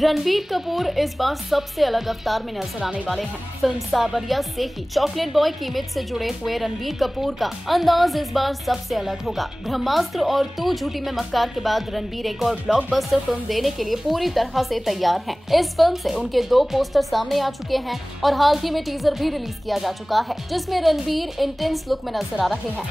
रणबीर कपूर इस बार सबसे अलग अवतार में नज़र आने वाले हैं। फ़िल्म सावरिया से ही चॉकलेट बॉय की इमेज से जुड़े हुए रणबीर कपूर का अंदाज इस बार सबसे अलग होगा। ब्रह्मास्त्र और तू झूठी में मक्कार के बाद रणबीर एक और ब्लॉकबस्टर फ़िल्म देने के लिए पूरी तरह से तैयार हैं। इस फ़िल्म से उनके दो पोस्टर सामने आ चुके हैं और हाल ही में टीजर भी रिलीज़ किया जा चुका है, जिसमें रणबीर इंटेंस लुक में नज़र आ रहे हैं।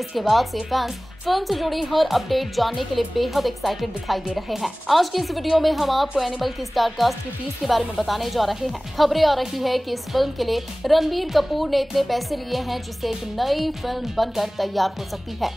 इसके बाद से फैंस फ़िल्म से जुड़ी हर अपडेट जानने के लिए बेहद एक्साइटेड दिखाई दे रहे हैं। आज की इस वीडियो में हम आपको एनिमल की स्टार कास्ट की फ़ीस के बारे में बताने जा रहे हैं। खबरें आ रही है की इस फ़िल्म के लिए रणबीर कपूर ने इतने पैसे लिए हैं जिससे एक नई फ़िल्म बनकर तैयार हो सकती है।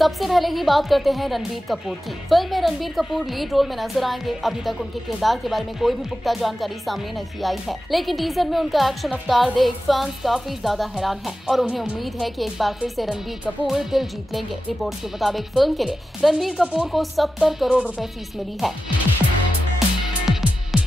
सबसे पहले ही बात करते हैं रणबीर कपूर की। फ़िल्म में रणबीर कपूर लीड रोल में नज़र आएँगे। अभी तक उनके किरदार के बारे में कोई भी पुख्ता जानकारी सामने नहीं आई है। लेकिन टीजर में उनका एक्शन अवतार देख फैंस काफ़ी ज़्यादा हैरान है और उन्हें उम्मीद है की एक बार फिर ऐसी रणबीर कपूर दिल जीत लेंगे। रिपोर्ट के मुताबिक फ़िल्म के लिए रणबीर कपूर को सत्तर करोड़ रूपए फ़ीस मिली है।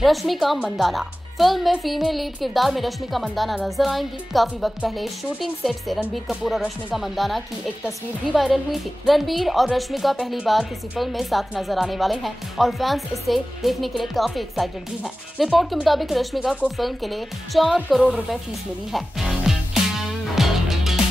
रश्मिका मंदाना फ़िल्म में फीमेल लीड किरदार में रश्मिका मंदाना नज़र आएँगी। काफ़ी वक्त पहले शूटिंग सेट से रणबीर कपूर और रश्मिका मंदाना की एक तस्वीर भी वायरल हुई थी। रणबीर और रश्मिका पहली बार किसी फ़िल्म में साथ नज़र आने वाले हैं और फैंस इससे देखने के लिए काफ़ी एक्साइटेड भी हैं। रिपोर्ट के मुताबिक रश्मिका को फ़िल्म के लिए चार करोड़ रुपए फ़ीस मिली है।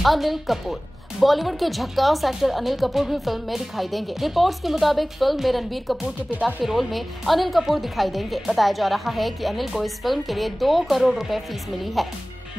अनिल कपूर बॉलीवुड के झक्कास एक्टर अनिल कपूर भी फ़िल्म में दिखाई देंगे। रिपोर्ट्स के मुताबिक फ़िल्म में रणबीर कपूर के पिता के रोल में अनिल कपूर दिखाई देंगे। बताया जा रहा है कि अनिल को इस फ़िल्म के लिए दो करोड़ रुपए फ़ीस मिली है।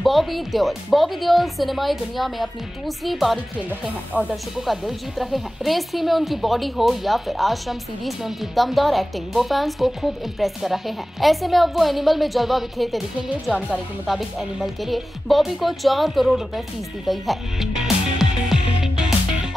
बॉबी देओल। बॉबी देओल सिनेमाई दुनिया में अपनी दूसरी पारी खेल रहे हैं और दर्शकों का दिल जीत रहे हैं। रेस थ्री में उनकी बॉडी हो या फिर आश्रम सीरीज़ में उनकी दमदार एक्टिंग, वो फैंस को खूब इम्प्रेस कर रहे हैं। ऐसे में अब वो एनिमल में जलवा बिखेरते दिखेंगे। जानकारी के मुताबिक एनिमल के लिए बॉबी को चार करोड़ रूपए फ़ीस दी गई है।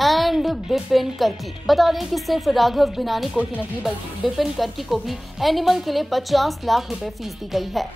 एंड बिपिन करकी बता दें कि सिर्फ़ राघव बिनानी को ही नहीं, बल्कि बिपिन करकी को भी एनिमल के लिए 50 लाख रुपए फ़ीस दी गई है।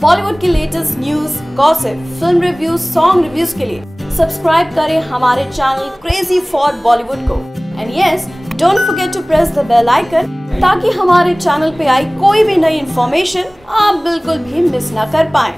बॉलीवुड की latest news gossip film reviews song reviews के लिए सब्सक्राइब करें हमारे चैनल क्रेजी फॉर बॉलीवुड को। And yes don't forget to press the bell icon ताकि हमारे चैनल पे आई कोई भी नई इन्फॉर्मेशन आप बिल्कुल भी मिस ना कर पाए।